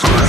Excellent.